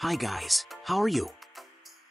Hi guys, how are you?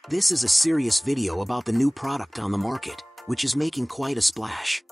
This is a serious video about the new product on the market, which is making quite a splash.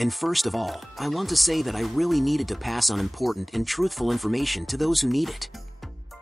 And first of all, I want to say that I really needed to pass on important and truthful information to those who need it.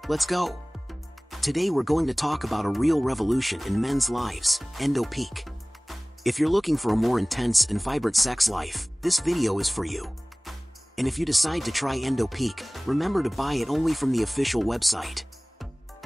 Let's go! Today we're going to talk about a real revolution in men's lives, EndoPeak. If you're looking for a more intense and vibrant sex life, this video is for you. And if you decide to try EndoPeak, remember to buy it only from the official website.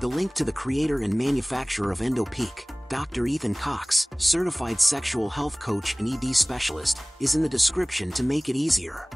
The link to the creator and manufacturer of EndoPeak, Dr. Ethan Cox, certified sexual health coach and ED specialist, is in the description to make it easier.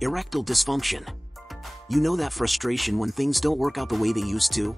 Erectile dysfunction. You know that frustration when things don't work out the way they used to?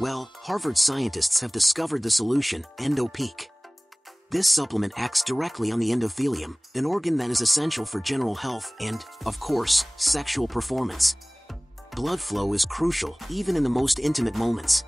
Well, Harvard scientists have discovered the solution, EndoPeak. This supplement acts directly on the endothelium, an organ that is essential for general health and, of course, sexual performance. Blood flow is crucial, even in the most intimate moments.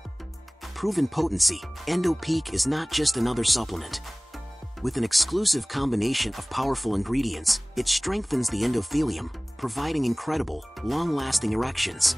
Proven potency, EndoPeak is not just another supplement. With an exclusive combination of powerful ingredients, it strengthens the endothelium, providing incredible, long-lasting erections.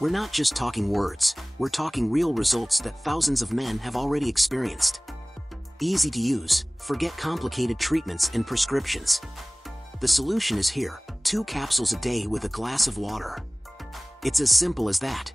We're not just talking words, we're talking real results that thousands of men have already experienced. Easy to use, forget complicated treatments and prescriptions. The solution is here, two capsules a day with a glass of water. It's as simple as that.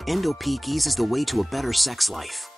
EndoPeak eases the way to a better sex life.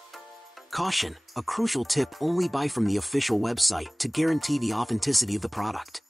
Caution, a crucial tip only buy from the official website to guarantee the authenticity of the product.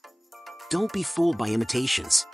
Don't be fooled by imitations.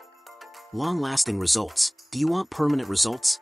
Long-lasting results. Do you want permanent results?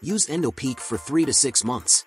Use EndoPeak for 3 to 6 months.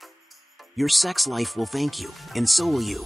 Your sex life will thank you, and so will you.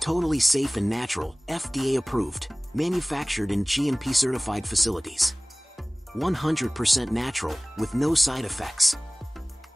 Totally safe and natural, FDA approved, manufactured in GMP certified facilities. 100% natural, with no side effects.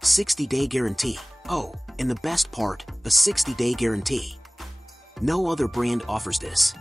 60-day guarantee. Oh, and the best part, a 60-day guarantee. No other brand offers this.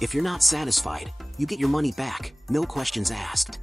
If you're not satisfied, you get your money back, no questions asked.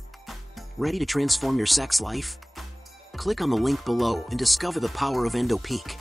Ready to transform your sex life? Click on the link below and discover the power of EndoPeak.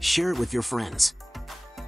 Share it with your friends.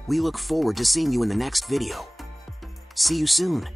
We look forward to seeing you in the next video. See you soon.